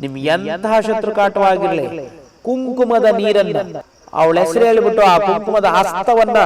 ನಿಮ್ಗೆ ಎಂತಹ ಶತ್ರು ಕಾಟವಾಗಿರಲಿ ಕುಂಕುಮದ ನೀರನ್ನ. ಅವಳ ಹೆಸರು ಹೇಳಿಬಿಟ್ಟು ಆ ಕುಂಕುಮದ ಹಸ್ತವನ್ನ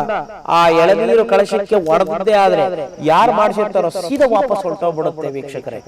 ಆ ಎಳನೀರು ಕಳಶಕ್ಕೆ ಒಡೆದೇ ಆದ್ರೆ ಯಾರು ಮಾಡಿಸಿರ್ತಾರೋ ಸೀದಾ ವಾಪಸ್ ಹೊರಟೋಗ್ಬಿಡುತ್ತೆ ವೀಕ್ಷಕರೇ.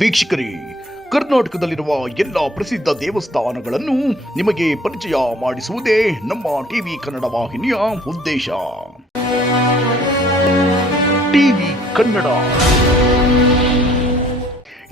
ವೀಕ್ಷಕರೇ ಕರ್ನಾಟಕದಲ್ಲಿರುವ ಎಲ್ಲ ಪ್ರಸಿದ್ಧ ದೇವಸ್ಥಾನಗಳನ್ನು ನಿಮಗೆ ಪರಿಚಯ ಮಾಡಿಸುವುದೇ ನಮ್ಮ ಟಿವಿ ಕನ್ನಡ ವಾಹಿನಿಯ ಉದ್ದೇಶ. ಟಿವಿ ಕನ್ನಡ.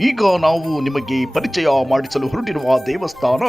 ಈಗ ನಾವು ನಿಮಗೆ ಪರಿಚಯ ಮಾಡಿಸಲು ಹೊರಟಿರುವ ದೇವಸ್ಥಾನ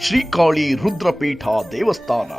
ಶ್ರೀಕಾಳಿ ರುದ್ರಪೀಠ ದೇವಸ್ಥಾನ.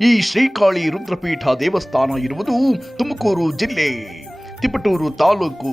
ಈ ಶ್ರೀಕಾಳಿ ರುದ್ರಪೀಠ ದೇವಸ್ಥಾನ ಇರುವುದು ತುಮಕೂರು ಜಿಲ್ಲೆ Tiptur taluk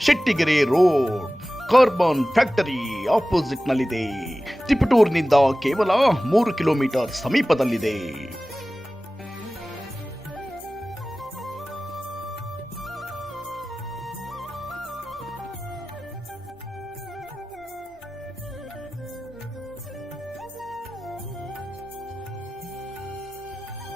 Shettigere road. Carbon factory ಆಪೋಸಿಟ್ನಲ್ಲಿದೆ. ತಿಪಟೂರ್ನಿಂದ ಕೇವಲ ಮೂರು ಕಿಲೋಮೀಟರ್ ಸಮೀಪದಲ್ಲಿದೆ.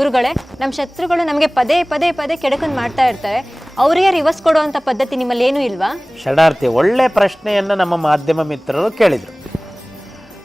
ಗುರುಗಳೇ ನಮ್ಮ ಶತ್ರುಗಳು ನಮಗೆ ಪದೇ ಪದೇ ಪದೇ ಕೆಡಕನ್ ಮಾಡ್ತಾ ಇರ್ತಾರೆ. ಅವರಿಗೆ ರಿವರ್ಸ್ ಕೊಡುವಂಥ ಪದ್ಧತಿ ನಿಮ್ಮಲ್ಲಿ ಏನೂ ಇಲ್ವಾ? ಶರಣಾರ್ಥಿ ಒಳ್ಳೆ ಪ್ರಶ್ನೆಯನ್ನು ನಮ್ಮ ಮಾಧ್ಯಮ ಮಿತ್ರರು ಕೇಳಿದರು.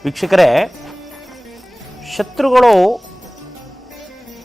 ವೀಕ್ಷಕರೇ, ಶತ್ರುಗಳು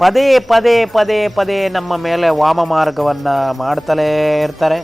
ಪದೇ ಪದೇ ಪದೇ ಪದೇ ನಮ್ಮ ಮೇಲೆ ವಾಮ ಮಾರ್ಗವನ್ನು ಮಾಡ್ತಲೇ ಇರ್ತಾರೆ,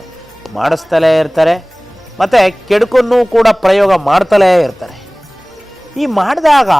ಮಾಡಿಸ್ತಲೇ ಇರ್ತಾರೆ, ಮತ್ತು ಕೆಡುಕನ್ನು ಕೂಡ ಪ್ರಯೋಗ ಮಾಡ್ತಲೇ ಇರ್ತಾರೆ. ಈ ಮಾಡಿದಾಗ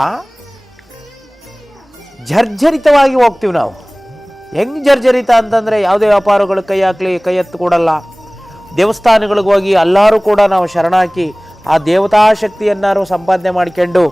ಜರ್ಜರಿತವಾಗಿ ಹೋಗ್ತೀವಿ ನಾವು. ಹೆಂಗೆ ಜರ್ಜರಿತ ಅಂತಂದರೆ ಯಾವುದೇ ವ್ಯಾಪಾರಗಳು ಕೈ ಹಾಕಲಿ, ಕೈ ಎತ್ತು ಕೊಡಲ್ಲ. ದೇವಸ್ಥಾನಗಳಿಗೆ ಹೋಗಿ ಎಲ್ಲರೂ ಕೂಡ ನಾವು ಶರಣಾಕಿ ಆ ದೇವತಾ ಶಕ್ತಿಯನ್ನಾರು ಸಂಪಾದನೆ ಮಾಡ್ಕೊಂಡು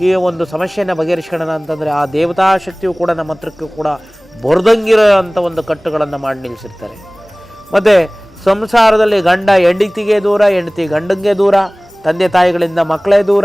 ಈ ಒಂದು ಸಮಸ್ಯೆಯನ್ನು ಬಗೆಹರಿಸ್ಕೊಳ್ಳೋಣ ಅಂತಂದರೆ ಆ ದೇವತಾ ಶಕ್ತಿಯು ಕೂಡ ನಮ್ಮ ಹತ್ರಕ್ಕೂ ಕೂಡ ಬರ್ದಂಗಿರೋ ಅಂಥ ಒಂದು ಕಟ್ಟುಗಳನ್ನು ಮಾಡಿ ನಿಲ್ಲಿಸಿರ್ತಾರೆ. ಮತ್ತು ಸಂಸಾರದಲ್ಲಿ ಗಂಡ ಹೆಂಡತಿಗೆ ದೂರ, ಹೆಂಡತಿ ಗಂಡಂಗೆ ದೂರ, ತಂದೆ ತಾಯಿಗಳಿಂದ ಮಕ್ಕಳೇ ದೂರ.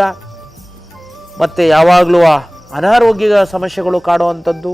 ಮತ್ತು ಯಾವಾಗಲೂ ಅನಾರೋಗ್ಯ ಸಮಸ್ಯೆಗಳು ಕಾಡುವಂಥದ್ದು,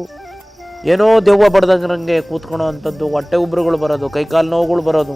ಏನೋ ದೆವ್ವ ಬಡ್ದಂಗೆ ಕೂತ್ಕೊಳ್ಳೋ ಅಂಥದ್ದು ಹೊಟ್ಟೆ ಉಬ್ರುಗಳು ಬರೋದು, ಕೈಕಾಲು ನೋವುಗಳು ಬರೋದು.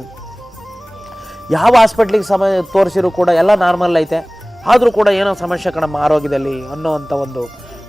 ಯಾವ ಹಾಸ್ಪಿಟ್ಲಿಗೆ ಸಮ ತೋರಿಸಿರೂ ಕೂಡ ಎಲ್ಲ ನಾರ್ಮಲ್ ಐತೆ. ಆದರೂ ಕೂಡ ಏನೋ ಸಮಸ್ಯೆ ನಮ್ಮ ಆರೋಗ್ಯದಲ್ಲಿ ಅನ್ನೋವಂಥ ಒಂದು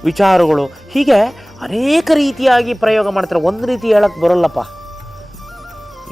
ವಿಚಾರಗಳು. ಹೀಗೆ ಅನೇಕ ರೀತಿಯಾಗಿ ಪ್ರಯೋಗ ಮಾಡ್ತಾರೆ. ಒಂದು ರೀತಿ ಹೇಳಕ್ಕೆ ಬರೋಲ್ಲಪ್ಪ.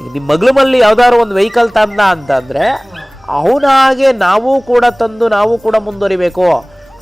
ಈಗ ನಿಮ್ಮ ಮಗ್ಳಮಲ್ಲಿ ಯಾವ್ದಾದ್ರು ಒಂದು ವೆಹಿಕಲ್ ತಂದ ಅಂತಂದರೆ, ಅವನಾಗೆ ನಾವು ಕೂಡ ತಂದು, ನಾವು ಕೂಡ ಮುಂದುವರಿಬೇಕು.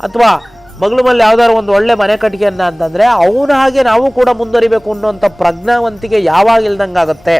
ಅಥವಾ ಮಗ್ಳಮಲ್ಲಿ ಯಾವ್ದಾದ್ರು ಒಂದು ಒಳ್ಳೆ ಮನೆ ಕಟ್ಟಿಗೆಯನ್ನು ಅಂತಂದರೆ ಅವನ ಹಾಗೆ ನಾವು ಕೂಡ ಮುಂದುವರಿಬೇಕು ಅನ್ನೋಂಥ ಪ್ರಜ್ಞಾವಂತಿಕೆ ಯಾವಾಗ ಇಲ್ದಂಗೆ ಆಗುತ್ತೆ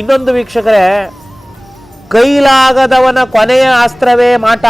ಇನ್ನೊಂದು ವೀಕ್ಷಕರೇ, ಕೈಲಾಗದವನ ಕೊನೆಯ ಅಸ್ತ್ರವೇ ಮಾಟ.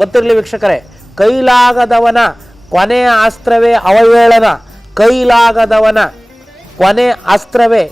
ಗೊತ್ತಿರಲಿ ವೀಕ್ಷಕರೇ, ಕೈಲಾಗದವನ ಕೊನೆಯ ಅಸ್ತ್ರವೇ ಅವಹೇಳನ, ಕೈಲಾಗದವನ ಕೊನೆ ಅಸ್ತ್ರವೇ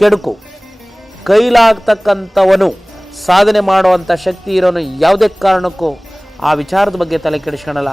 ಕೆಡುಕು. ಕೈಲಾಗ್ತಕ್ಕಂಥವನು ಸಾಧನೆ ಮಾಡುವಂಥ ಶಕ್ತಿ ಇರೋನು ಯಾವುದೇ ಕಾರಣಕ್ಕೂ ಆ ವಿಚಾರದ ಬಗ್ಗೆ ತಲೆ ಕೆಡಿಸ್ಕೊಳಲ್ಲ.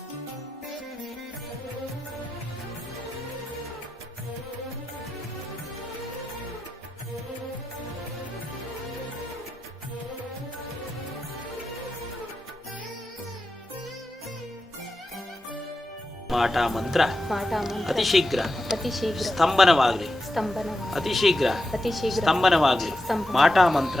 ಮಾಟ ಮಂತ್ರ ಪಾಠ ಮಂತ್ರ ಅತಿ ಶೀಘ್ರ ಅತಿ ಶೀಘ್ರ ಸ್ತಂಭನವಾಗಲಿ. ಸ್ತಂಭನ ಅತಿ ಶೀಘ್ರ ಅತಿ ಶೀಘ್ರ ಸ್ತಂಭನವಾಗಲಿ ಸ್ತಂಭನ. ಮಾಟ ಮಂತ್ರ.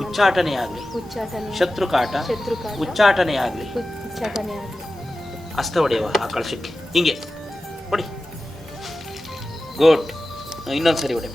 ಉಚ್ಚಾಟನೆಯಾಗಲಿ. ಉಚ್ಚಾಟನೆ. ಶತ್ರುಕಾಟ ಶತ್ರುಕಾಟ. ಉಚ್ಚಾಟನೆಯಾಗಲಿ. ಹಸ್ತ ಹೊಡೆಯವ ಆ ಕಳಶಕ್ಕೆ. ಹಿಂಗೆ. ಹೊಡಿ. ಗೋಟ್ ಇನ್ನೊಂದು ಸರಿ ಬಿಡಿ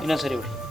ಇನ್ನೊಂದು ಸರಿ ಹೊಡಿ.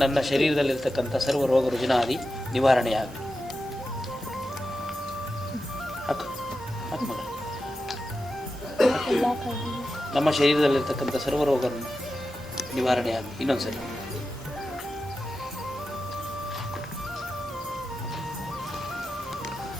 ನನ್ನ ಶರೀರದಲ್ಲಿರ್ತಕ್ಕಂಥ ಸರ್ವ ರೋಗ ರುಜಿನಾದಿ ನಿವಾರಣೆಯಾಗಲಿ ಮಗ. ನಮ್ಮ ಶರೀರದಲ್ಲಿರ್ತಕ್ಕಂಥ ಸರ್ವ ರೋಗ ನಿವಾರಣೆಯಾಗಲಿ ಇನ್ನೊಂದು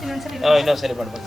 ಇನ್ನೊಂದ್ಸರಿ ಹಾಂ ಇನ್ನೊಂದು ಸರಿ ಮಾಡ್ಬೋದು.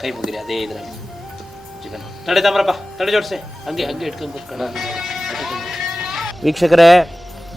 ಕೈ ಮುಗಿರಿ ಅದೇ ಇದರಲ್ಲಿ. ತಡೆ ತಾಮ್ರಪ್ಪ, ತಡೆ ಜೋಡಿಸಿ. ಹಂಗೆ ಹಂಗೆ ವೀಕ್ಷಕರೇ,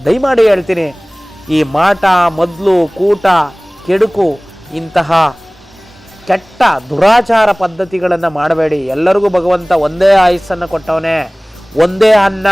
ದಯಮಾಡಿ ಹೇಳ್ತೀನಿ, ಈ ಮಾಟ, ಮೊದಲು, ಕೂಟ, ಕೆಡುಕು, ಇಂತಹ ಕೆಟ್ಟ ದುರಾಚಾರ ಪದ್ಧತಿಗಳನ್ನು ಮಾಡಬೇಡಿ. ಎಲ್ಲರಿಗೂ ಭಗವಂತ ಒಂದೇ ಆಯಸ್ಸನ್ನು ಕೊಟ್ಟವನೇ. ಒಂದೇ ಅನ್ನ,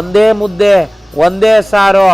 ಒಂದೇ ಮುದ್ದೆ, ಒಂದೇ ಸಾರು,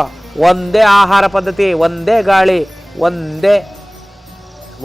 ಒಂದೇ ಆಹಾರ ಪದ್ಧತಿ, ಒಂದೇ ಗಾಳಿ, ಒಂದೇ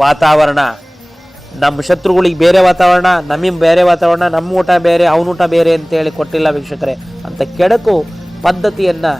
ವಾತಾವರಣ. ನಮ್ಮ ಶತ್ರುಗಳಿಗೆ ಬೇರೆ ವಾತಾವರಣ ನಮಗೆ ಬೇರೆ ವಾತಾವರಣ, ನಮ್ಮ ಊಟ ಬೇರೆ, ಅವನ ಊಟ ಬೇರೆ ಅಂತೇಳಿ ಕೊಟ್ಟಿಲ್ಲ ವೀಕ್ಷಕರೇ. ಅಂತ ಕೆಡಕು ಪದ್ಧತಿಯನ್ನು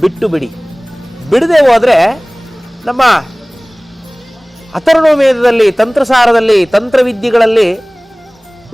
ಬಿಟ್ಟು ಬಿಡಿ. ಬಿಡದೆ ಹೋದರೆ ನಮ್ಮ ಅಥರ್ಣವೇದದಲ್ಲಿ ತಂತ್ರಸಾರದಲ್ಲಿ, ತಂತ್ರವಿದ್ಯೆಗಳಲ್ಲಿ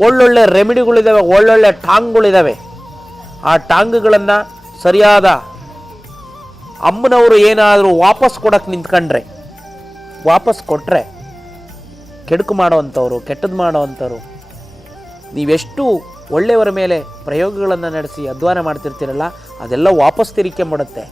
ಒಳ್ಳೊಳ್ಳೆ ರೆಮಿಡಿಗಳಿದ್ದಾವೆ ಒಳ್ಳೊಳ್ಳೆ ಟಾಂಗ್ಗಳಿದ್ದಾವೆ ಆ ಟಾಂಗ್ಗಳನ್ನು ಸರಿಯಾದ ಅಮ್ಮನವರು ಏನಾದರೂ ವಾಪಸ್ ಕೊಡಕ್ಕೆ ನಿಂತ್ಕೊಂಡ್ರೆ, ವಾಪಸ್ ಕೊಟ್ಟರೆ ಕೆಡುಕು ಮಾಡೋವಂಥವ್ರು, ಕೆಟ್ಟದ್ದು ಮಾಡೋವಂಥವ್ರು. ನೀವೆಷ್ಟು ಒಳ್ಳೆಯವರ ಮೇಲೆ ಪ್ರಯೋಗಗಳನ್ನು ನಡೆಸಿ ಅಧ್ವಾನ ಮಾಡ್ತಿರ್ತೀರಲ್ಲ, ಅದೆಲ್ಲ ವಾಪಸ್ ಮಾಡುತ್ತೆ.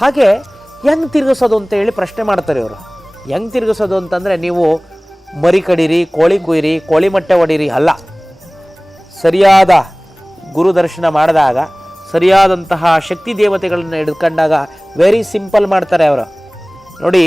ಹಾಗೆ ಹೆಂಗೆ ತಿರುಗಿಸೋದು ಅಂತ ಹೇಳಿ ಪ್ರಶ್ನೆ ಮಾಡ್ತಾರೆ ಇವರು. ಹೆಂಗೆ ತಿರುಗಿಸೋದು ಅಂತಂದರೆ ನೀವು ಮರಿ ಕಡೀರಿ, ಕೋಳಿ ಕುಯ್ಯಿರಿ ಕೋಳಿ ಮೊಟ್ಟೆ ಹೊಡೀರಿ ಅಲ್ಲ. ಸರಿಯಾದ ಗುರು ದರ್ಶನ ಮಾಡಿದಾಗ, ಸರಿಯಾದಂತಹ ಶಕ್ತಿ ದೇವತೆಗಳನ್ನು ಹಿಡ್ಕೊಂಡಾಗ ವೆರಿ ಸಿಂಪಲ್ ಮಾಡ್ತಾರೆ ಅವರು. ನೋಡಿ,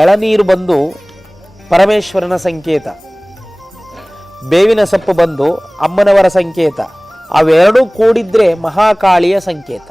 ಎಳನೀರು ಬಂದು ಪರಮೇಶ್ವರನ ಸಂಕೇತ. ಬೇವಿನ ಸೊಪ್ಪು ಬಂದು ಅಮ್ಮನವರ ಸಂಕೇತ. ಅವೆರಡೂ ಕೂಡಿದ್ರೆ ಮಹಾಕಾಳಿಯ ಸಂಕೇತ.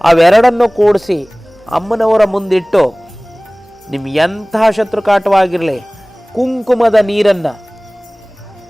ಅವೆರಡನ್ನು ಕೂಡಿಸಿ ಅಮ್ಮನವರ ಮುಂದಿಟ್ಟು ನಿಮ್ಗೆ ಎಂತಹ ಶತ್ರುಕಾಟವಾಗಿರಲಿ ಕುಂಕುಮದ ನೀರನ್ನು.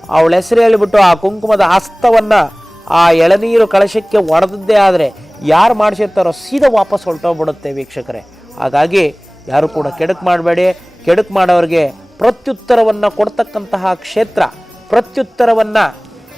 ಅವಳ ಹೆಸರು ಹೇಳಿಬಿಟ್ಟು ಆ ಕುಂಕುಮದ ಹಸ್ತವನ್ನು ಆ ಎಳನೀರು ಕಳಶಕ್ಕೆ ಒಡೆದದ್ದೇ ಆದರೆ ಯಾರು ಮಾಡಿಸಿರ್ತಾರೋ ಸೀದಾ ವಾಪಸ್ ಹೊರಟೋಗ್ಬಿಡುತ್ತೆ ವೀಕ್ಷಕರೇ. ಹಾಗಾಗಿ ಯಾರು ಕೂಡ ಕೆಡಕು ಮಾಡಬೇಡಿ. ಕೆಡಕು ಮಾಡೋರಿಗೆ ಪ್ರತ್ಯುತ್ತರವನ್ನು ಕೊಡ್ತಕ್ಕಂತಹ ಕ್ಷೇತ್ರ, ಪ್ರತ್ಯುತ್ತರವನ್ನು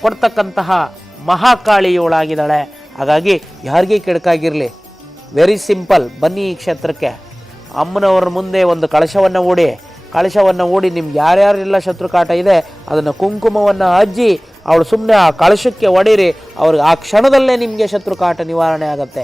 ಕೊಡ್ತಕ್ಕಂತಹ ಮಹಾಕಾಳಿಯೋಳಾಗಿದ್ದಾಳೆ. ಹಾಗಾಗಿ ಯಾರಿಗೆ ಕೆಡಕಾಗಿರಲಿ? ವೆರಿ ಸಿಂಪಲ್ ಬನ್ನಿ ಈ ಕ್ಷೇತ್ರಕ್ಕೆ. ಅಮ್ಮನವರ ಮುಂದೆ ಒಂದು ಕಳಶವನ್ನು ಓಡಿ ಕಳಶವನ್ನು ಓಡಿ ನಿಮ್ಗೆ ಯಾರ್ಯಾರೆಲ್ಲ ಶತ್ರುಕಾಟ ಇದೆ, ಅದನ್ನು ಕುಂಕುಮವನ್ನು ಅಜ್ಜಿ, ಅವಳು ಸುಮ್ಮನೆ ಆ ಕಳಶಕ್ಕೆ ಒಡೀರಿ, ಅವ್ರಿಗೆ ಆ ಕ್ಷಣದಲ್ಲೇ ನಿಮಗೆ ಶತ್ರುಕಾಟ ನಿವಾರಣೆ ಆಗುತ್ತೆ.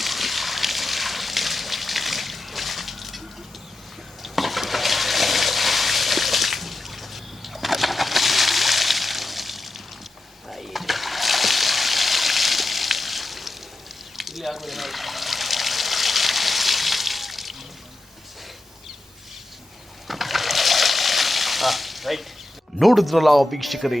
ನೋಡಿದ್ರಲ್ಲ ವೀಕ್ಷಕರೇ,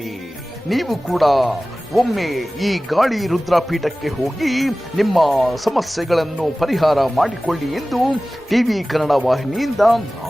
ನೀವು ಕೂಡ ಒಮ್ಮೆ ಈ ಗಾಳಿ ರುದ್ರಪೀಠಕ್ಕೆ ಹೋಗಿ ನಿಮ್ಮ ಸಮಸ್ಯೆಗಳನ್ನು ಪರಿಹಾರ ಮಾಡಿಕೊಳ್ಳಿ ಎಂದು ಟಿವಿ ಕನ್ನಡ ವಾಹಿನಿಯಿಂದ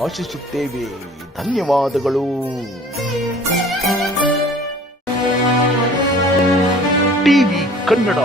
ಆಶಿಸುತ್ತೇವೆ. ಧನ್ಯವಾದಗಳು. ಟಿವಿ ಕನ್ನಡ.